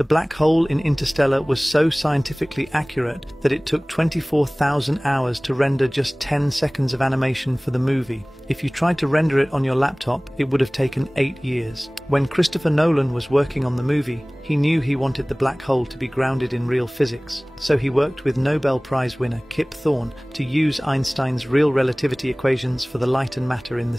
The black hole in Interstellar was so scientifically accurate that it took 24,000 hours to render just 10 seconds of animation for the movie. If you tried to render it on your laptop, it would have taken 8 years. When Christopher Nolan was working on the movie, he knew he wanted the black hole to be grounded in real physics, so he worked with Nobel Prize winner Kip Thorne to use Einstein's real relativity equations for the light and matter in the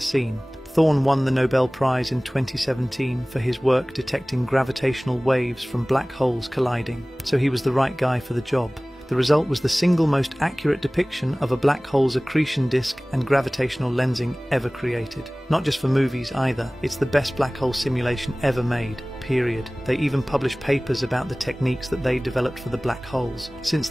scene. Thorne won the Nobel Prize in 2017 for his work detecting gravitational waves from black holes colliding, so he was the right guy for the job. The result was the single most accurate depiction of a black hole's accretion disk and gravitational lensing ever created. Not just for movies either, it's the best black hole simulation ever made, period. They even published papers about the techniques that they developed for the black holes. Since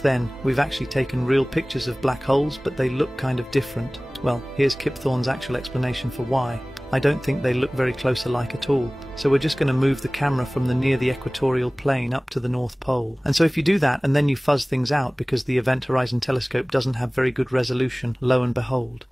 then, we've actually taken real pictures of black holes, but they look kind of different. Well, here's Kip Thorne's actual explanation for why. I don't think they look very close alike at all. So we're just going to move the camera from the near the equatorial plane up to the North Pole. And so if you do that and then you fuzz things out because the Event Horizon Telescope doesn't have very good resolution, lo and behold,